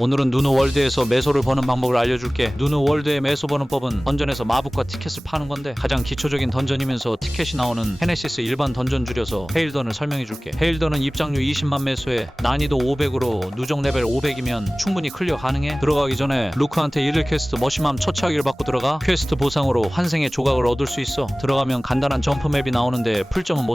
오늘은 누누 월드에서 매소를 버는 방법을 알려줄게. 누누 월드의 매소 버는 법은 던전에서 마법과 티켓을 파는 건데 가장 기초적인 던전이면서 티켓이 나오는 헤네시스 일반 던전 줄여서 헤일던을 설명해줄게. 헤일던은 입장료 20만 매소에 난이도 500으로 누적 레벨 500이면 충분히 클리어 가능해. 들어가기 전에 루크한테 일일 퀘스트 머시맘 처치하기를 받고 들어가 퀘스트 보상으로 환생의 조각을 얻을 수 있어. 들어가면 간단한 점프 맵이 나오는데 풀점은 못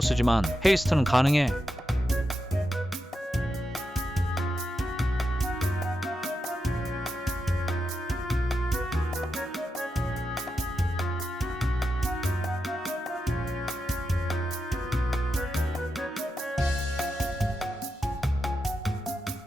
쓰지만 헤이스트는 가능해.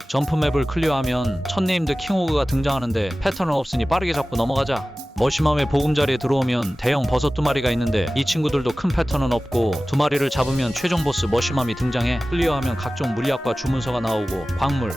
점프맵을 클리어하면 첫 네임드 킹호그가 등장하는데 패턴은 없으니 빠르게 잡고 넘어가자. 머시맘의 보금자리에 들어오면 대형 버섯 두 마리가 있는데 이 친구들도 큰 패턴은 없고 두 마리를 잡으면 최종 보스 머시맘이 등장해 클리어하면 각종 물약과 주문서가 나오고 광물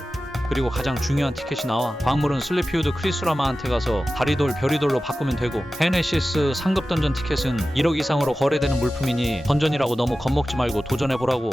그리고 가장 중요한 티켓이 나와 광물은 슬리피우드 크리스라마한테 가서 다리돌 별이돌로 바꾸면 되고 헤네시스 상급 던전 티켓은 1억 이상으로 거래되는 물품이니 던전이라고 너무 겁먹지 말고 도전해보라고